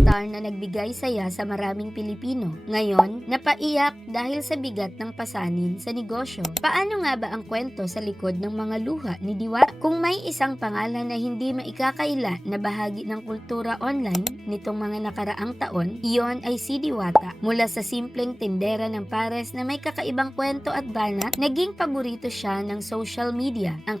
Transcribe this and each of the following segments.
star na nagbigay saya sa maraming Pilipino. Ngayon, napaiyak dahil sa bigat ng pasanin sa negosyo. Paano nga ba ang kwento sa likod ng mga luha ni Diwa? Kung may isang pangalan na hindi maikakaila na bahagi ng kultura online nitong mga nakaraang taon, iyon ay si Diwata. Mula sa simpleng tindera ng pares na may kakaibang kwento at banat, naging paborito siya ng social media. Ang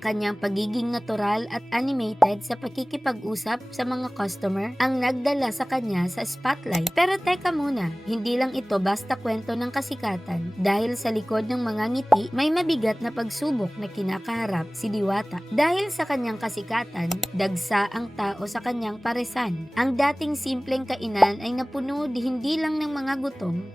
kanyang pagiging natural at animated sa pakikipag-usap sa mga customer ang nagdala sa kanya sa spotlight. Pero teka muna, hindi lang ito basta kwento ng kasikatan. Dahil sa likod ng mga ngiti, may mabigat na pagsubok na kinakaharap si Diwata. Dahil sa kanyang kasikatan, dagsa ang tao sa kanyang paresan. Ang dating simpleng kainan ay napuno di hindi lang ng mga gutom,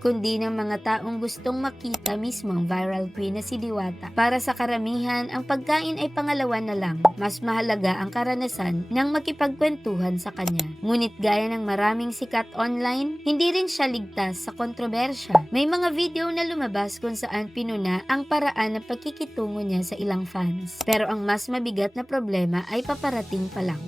kundi ng mga taong gustong makita mismo ang viral queen na si Diwata. Para sa karamihan, ang pagkain ay pangalawa na lang. Mas mahalaga ang karanasan ng makipagkwentuhan sa kanya. Ngunit gaya ng maraming sikat online, hindi rin siya ligtas sa kontrobersya. May mga video na lumabas kung saan pinuna ang paraan ng pagkikitungo niya sa ilang fans. Pero ang mas mabigat na problema ay paparating pa lang.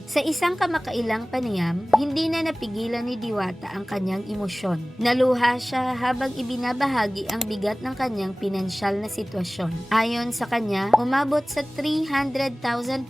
Sa isang kamakailang panayam, hindi na napigilan ni Diwata ang kanyang emosyon. Naluha siya habang ibinabahagi ang bigat ng kanyang pinansyal na sitwasyon. Ayon sa kanya, umabot sa 300,000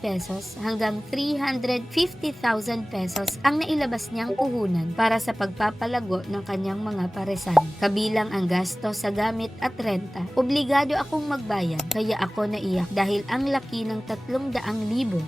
pesos hanggang 350,000 pesos ang nailabas niyang puhunan para sa pagpapalago ng kanyang mga paresan. Kabilang ang gasto sa gamit at renta. Obligado akong magbayad kaya ako naiyak dahil ang laki ng 300,000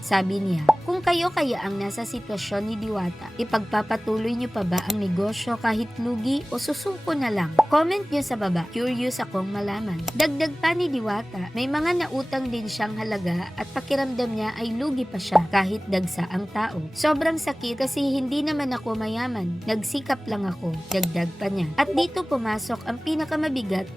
sabi niya. Kung kayo kaya ang nasa sitwasyon ni Diwata, ipagpapatuloy niyo pa ba ang negosyo kahit lugi o susuko na lang? Comment niyo sa baba. Curious akong malaman. Dagdag pa ni Diwata, may mga nautang din siyang halaga at pakiramdam niya ay lugi pa siya kahit dagsa ang tao. Sobrang sakit kasi hindi naman ako mayaman. Nagsikap lang ako. Dagdag pa niya. At dito pumasok ang pinakamabigat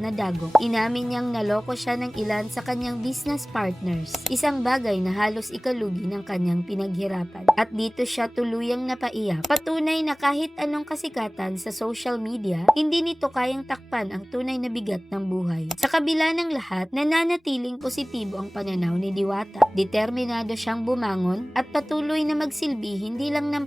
na dagok. Inamin niyang naloko siya ng ilan sa kanyang business partners. Isang bagay na halos ikalugi ng kanyang pinaghirapan. At dito siya tuluyang napaiyak. Patunay na kahit anong kasikatan sa social media, hindi nito kayang takpan ang tunay na bigat ng buhay. Sa kabila ng lahat, nananatiling positibo ang pananaw ni Diwata. Determinado siyang bumangon at patuloy na magsilbi hindi lang ng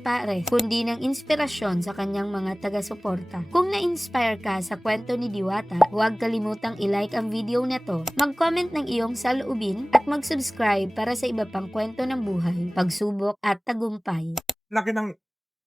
pare, kundi ng inspirasyon sa kanyang mga taga-suporta. Kung na-inspire ka sa kwento ni Diwata, huwag kalimutang i-like ang video na to, mag-comment ng iyong saloobin at mag-subscribe para sa iba pang kwento ng buhay, pagsubok at tagumpay. laki ng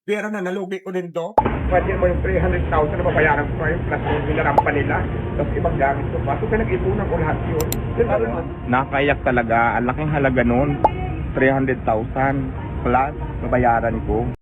pera na nalugi ko din to. Pwede mo yung 300,000 na babayaran ko ngayon plus yung binarampa nila. Tapos ibang gamit ko pa. So pinag-ipunan ko lahat yun. Nakakayak talaga. Ang laking halaga nun. 300,000 plus babayaran ko.